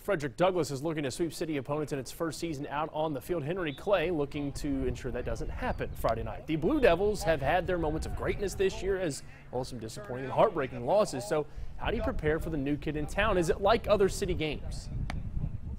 Frederick Douglass is looking to sweep city opponents in its first season out on the field. Henry Clay looking to ensure that doesn't happen Friday night. The Blue Devils have had their moments of greatness this year as well as some disappointing and heartbreaking losses. So how do you prepare for the new kid in town? Is it like other city games?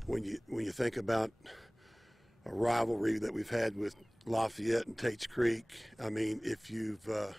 When you, when you think about a rivalry that we've had with Lafayette and Tates Creek, I mean, if you've uh,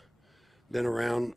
been around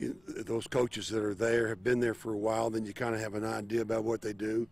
those coaches that are there have been there for a while, then you kind of have an idea about what they do.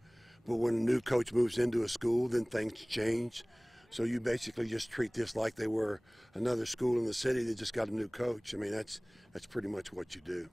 But when a new coach moves into a school, then things change. So you basically just treat this like they were another school in the city that just got a new coach. I mean, that's that's pretty much what you do.